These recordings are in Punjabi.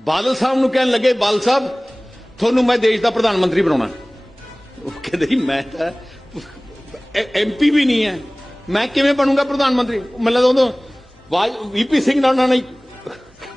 ਬਾਦਲ ਸਾਹਿਬ ਨੂੰ ਕਹਿਣ ਲੱਗੇ, ਬਾਦਲ ਸਾਹਿਬ, ਤੁਹਾਨੂੰ ਮੈਂ ਦੇਸ਼ ਦਾ ਪ੍ਰਧਾਨ ਮੰਤਰੀ ਬਣਾਉਣਾ। ਉਹ ਕਹਿੰਦੇ ਜੀ, ਮੈਂ ਤਾਂ ਐਮਪੀ ਵੀ ਨਹੀਂ ਹੈ ਮੈਂ ਕਿਵੇਂ ਬਣੂੰਗਾ ਪ੍ਰਧਾਨ ਮੰਤਰੀ? ਮੈਨੂੰ ਲੱਗਦਾ ਉਦੋਂ ਵੀਪੀ ਸਿੰਘ ਨਾਲ ਉਹਨਾਂ ਨੇ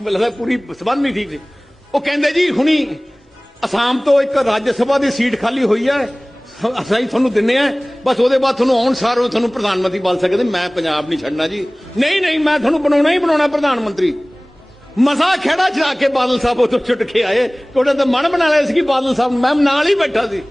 ਮੈਨੂੰ ਲੱਗਦਾ ਪੂਰੀ ਸਬੰਧ ਨਹੀਂ ਠੀਕ ਸੀ। ਉਹ ਕਹਿੰਦੇ ਜੀ, ਹੁਣੀ ਅਸਾਮ ਤੋਂ ਇੱਕ ਰਾਜ ਸਭਾ ਦੀ ਸੀਟ ਖਾਲੀ ਹੋਈ ਹੈ ਅਸੀਂ ਤੁਹਾਨੂੰ ਦਿੰਨੇ ਆ ਬਸ ਉਹਦੇ ਬਾਅਦ ਤੁਹਾਨੂੰ ਆਉਣ ਸਾਰ ਉਹ ਤੁਹਾਨੂੰ ਪ੍ਰਧਾਨ ਮੰਤਰੀ ਬਣ ਸਕਦੇ। ਮੈਂ ਪੰਜਾਬ ਨਹੀਂ ਛੱਡਣਾ ਜੀ। ਨਹੀਂ ਨਹੀਂ, ਮੈਂ ਤੁਹਾਨੂੰ ਬਣਾਉਣਾ ਹੀ ਬਣਾਉਣਾ ਪ੍ਰਧਾਨ ਮੰਤਰੀ। ਮਸਾ ਖੇੜਾ ਚਲਾ ਕੇ ਬਾਦਲ ਸਾਹਿਬ ਉਤੋਂ ਛੁੱਟ ਕੇ ਆਏ। ਕੋੜੇ ਤਾਂ ਮਨ ਬਣਾ ਲਿਆ ਸੀ ਕਿ ਬਾਦਲ ਸਾਹਿਬ, ਮੈਂ ਨਾਲ ਹੀ ਬੈਠਾ ਸੀ।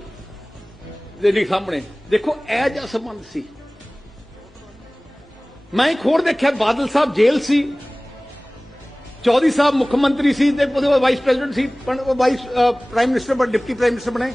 ਜਿਹੜੀ ਸਾਹਮਣੇ। ਦੇਖੋ, ਇਹ ਜਿਹਾ ਸੰਬੰਧ ਸੀ। ਮੈਂ ਇੱਕ ਹੋਰ ਦੇਖਿਆ, ਬਾਦਲ ਸਾਹਿਬ ਜੇਲ੍ਹ ਸੀ। ਚੌਧਰੀ ਸਾਹਿਬ ਮੁੱਖ ਮੰਤਰੀ ਸੀ ਤੇ ਉਹਦੇ ਵਾਈਸ ਪ੍ਰੈਜ਼ੀਡੈਂਟ ਸੀ ਵਾਈਸ ਪ੍ਰਾਈਮ ਮਿਨਿਸਟਰ ਬਣ ਡਿਪਟੀ ਪ੍ਰਾਈਮ ਮਿਨਿਸਟਰ ਬਣੇ।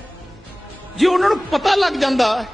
ਜੇ ਉਹਨਾਂ ਨੂੰ ਪਤਾ ਲੱਗ ਜਾਂਦਾ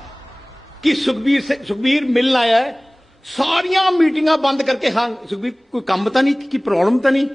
ਕਿ ਸੁਖਬੀਰ ਸੁਖਬੀਰ ਮਿਲਣ ਆਇਆ ਹੈ ਸਾਰੀਆਂ ਮੀਟਿੰਗਾਂ ਬੰਦ ਕਰਕੇ ਹਾਂ ਸੁਖਬੀਰ ਕੋਈ ਕੰਮ ਤਾਂ ਨਹੀਂ ਕੀ ਪ੍ਰੋਬਲਮ ਤਾਂ ਨਹੀਂ?